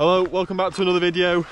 Hello, welcome back to another video.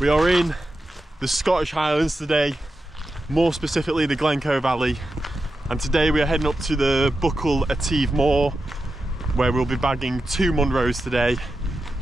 We are in the Scottish Highlands today, more specifically the Glencoe Valley. And today we are heading up to the Buachaille Etive Mòr, where we'll be bagging two Munros today.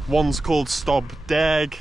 One's called Stob Dearg,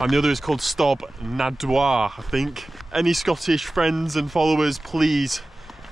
and the other is called Stob na Doire, I think. Any Scottish friends and followers, please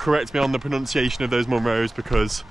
correct me on the pronunciation of those Munros because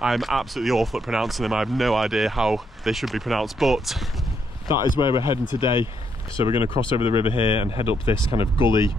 I'm absolutely awful at pronouncing them. I have no idea how they should be pronounced, but that is where we're heading today. So we're going to cross over the river here and head up this kind of gully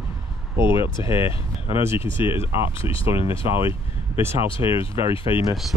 all the way up to here. And as you can see, it is absolutely stunning in this valley. This house here is very famous.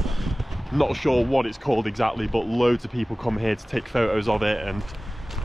Not sure what it's called exactly, but loads of people come here to take photos of it. And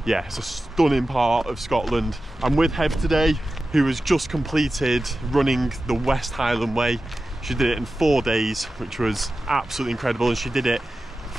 yeah, it's a stunning part of Scotland. I'm with Hev today, who has just completed running the West Highland Way. She did it in four days, which was absolutely incredible. And she did it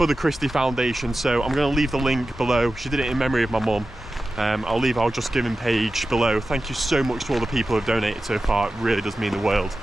for the Christie Foundation. So I'm going to leave the link below. She did it in memory of my mum. Um, I'll leave our Just Giving page below. Thank you so much to all the people who have donated so far. It really does mean the world.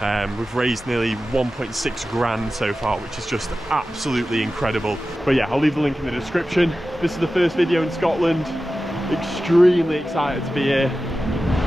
Um, we've raised nearly 1.6 grand so far, which is just absolutely incredible. But yeah, I'll leave the link in the description. This is the first video in Scotland. Extremely excited to be here.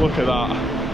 Look at that.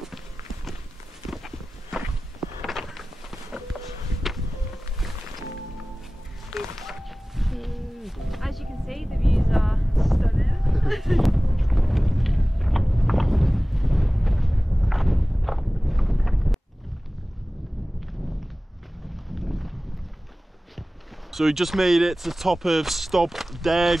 So we just made it to the top of Stob Dearg.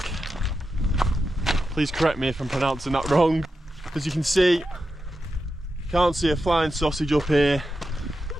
Please correct me if I'm pronouncing that wrong. As you can see, can't see a flying sausage up here.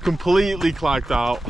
Completely clagged out.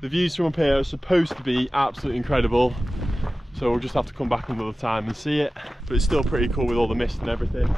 The views from up here are supposed to be absolutely incredible. So we'll just have to come back another time and see it. But it's still pretty cool with all the mist and everything.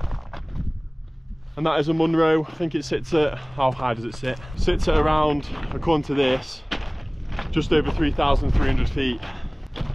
And that is a Munro. I think it sits at, how high does it sit? Sits at around, according to this, just over 3,300 feet.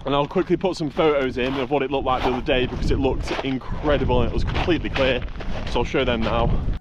And I'll quickly put some photos in of what it looked like the other day because it looked incredible and it was completely clear. So I'll show them now.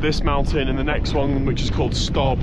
This mountain and the next one, which is called Stob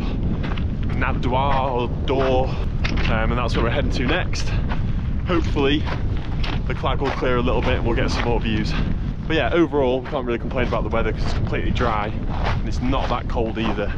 Nadwa or Door, um, and that's where we're heading to next. Hopefully, the clag will clear a little bit and we'll get some more views. But yeah, overall, we can't really complain about the weather because it's completely dry and it's not that cold either.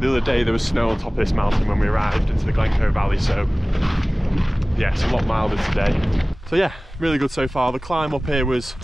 The other day there was snow on top of this mountain when we arrived into the Glencoe Valley, so yeah, it's a lot milder today. So yeah, really good so far. The climb up here was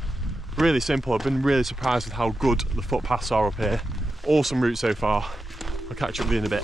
really simple. I've been really surprised with how good the footpaths are up here. Awesome route so far. I'll catch up with you in a bit.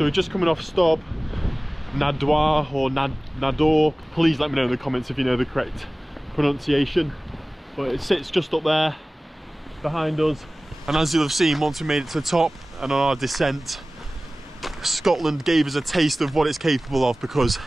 So we're just coming off stop Nadwa or Nad Nador. Please let me know in the comments if you know the correct pronunciation. But it sits just up there behind us. And as you'll have seen, once we made it to the top and on our descent, Scotland gave us a taste of what it's capable of because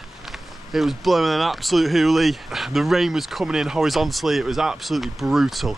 it was blowing an absolute hoolie. The rain was coming in horizontally. It was absolutely brutal.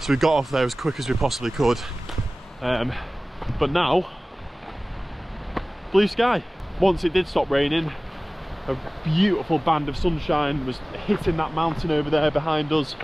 So we got off there as quick as we possibly could. Um, but now blue sky. Once it did stop raining, a beautiful band of sunshine was hitting that mountain over there behind us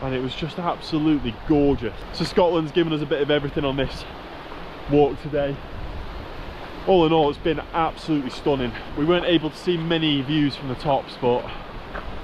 and it was just absolutely gorgeous. So Scotland's given us a bit of everything on this walk today. All in all, it's been absolutely stunning. We weren't able to see many views from the tops, but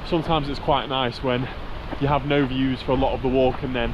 sometimes it's quite nice when you have no views for a lot of the walk and then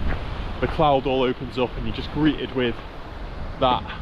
the cloud all opens up and you're just greeted with that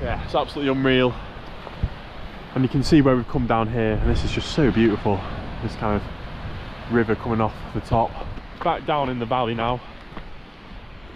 yeah it's absolutely unreal. And you can see where we've come down here and this is just so beautiful. This kind of river coming off the top. Back down in the valley now.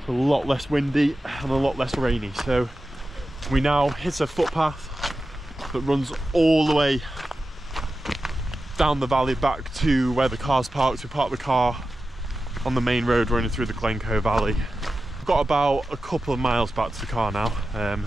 It's a lot less windy and a lot less rainy. So we now hit a footpath that runs all the way down the valley back to where the car's parked we parked the car on the main road running through the Glencoe Valley. Got about a couple of miles back to the car now. Um,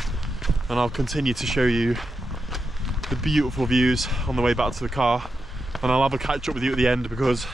and I'll continue to show you the beautiful views on the way back to the car. And I'll have a catch up with you at the end because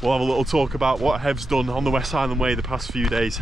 we'll have a little talk about what Hev's done on the West Highland Way the past few days.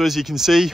So as you can see,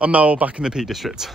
I'm now back in the Peak District.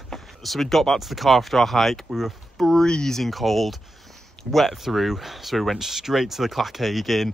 So we got back to the car after our hike. We were freezing cold, wet through. So we went straight to the Clachaig Inn,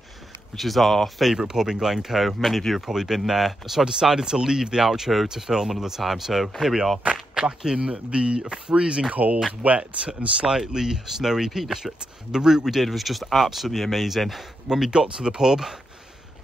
which is our favourite pub in Glencoe. Many of you have probably been there. So I decided to leave the outro to film another time. So here we are, back in the freezing cold, wet and slightly snowy Peak District. The route we did was just absolutely amazing. When we got to the pub,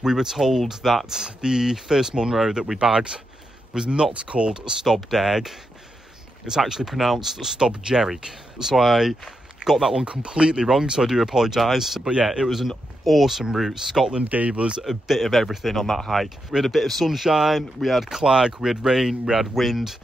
we were told that the first Munro that we bagged was not called Stobdeg. It's actually pronounced Stobjerrig. So I got that one completely wrong, so I do apologise. But yeah, it was an awesome route. Scotland gave us a bit of everything on that hike. We had a bit of sunshine, we had clag, we had rain, we had wind,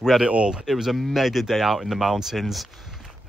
we had it all. It was a mega day out in the mountains.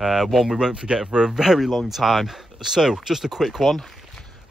Uh, one we won't forget for a very long time. So, just a quick one.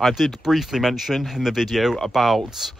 I did briefly mention in the video about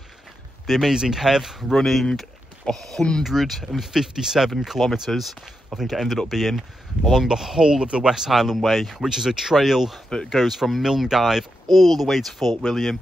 the amazing Hev running 157 kilometres, I think it ended up being, along the whole of the West Highland Way, which is a trail that goes from Milngavie all the way to Fort William.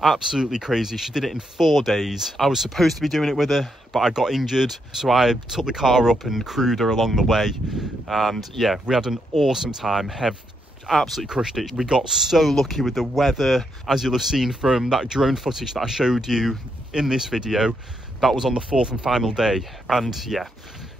Absolutely crazy. She did it in four days. I was supposed to be doing it with her, but I got injured. So I took the car up and crewed her along the way. And yeah, we had an awesome time. Hev absolutely crushed it. We got so lucky with the weather, as you'll have seen from that drone footage that I showed you in this video. That was on the fourth and final day. And yeah,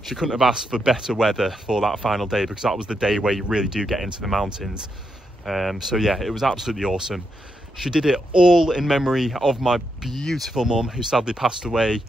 she couldn't have asked for better weather for that final day because that was the day where you really do get into the mountains. Um, so yeah, it was absolutely awesome. She did it all in memory of my beautiful mum who sadly passed away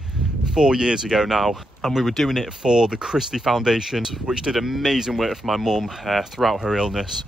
four years ago now. And we were doing it for the Christie Foundation, which did amazing work for my mum uh, throughout her illness.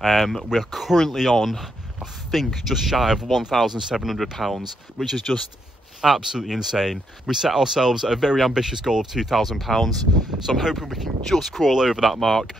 Um, we're currently on, I think, just shy of £1,700, which is just absolutely insane. We set ourselves a very ambitious goal of £2,000, so I'm hoping we can just crawl over that mark.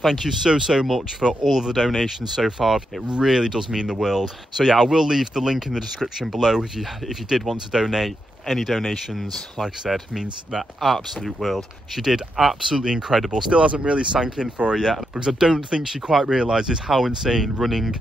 Thank you so, so much for all of the donations so far. It really does mean the world. So yeah, I will leave the link in the description below if you if you did want to donate any donations, like I said, means the absolute world. She did absolutely incredible. Still hasn't really sank in for her yet because I don't think she quite realises how insane running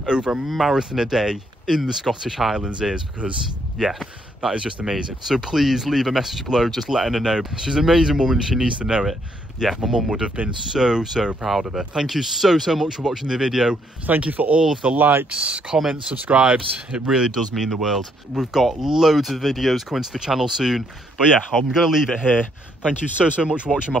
over a marathon a day in the Scottish Highlands is because, yeah, that is just amazing. So please leave a message below, just letting her know. She's an amazing woman, she needs to know it. Yeah, my mum would have been so, so proud of her. Thank you so, so much for watching the video. Thank you for all of the likes, comments, subscribes. It really does mean the world. We've got loads of videos coming to the channel soon. But yeah, I'm gonna leave it here. Thank you so, so much for watching my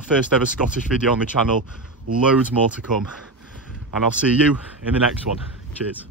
first ever Scottish video on the channel. Loads more to come. And I'll see you in the next one. Cheers.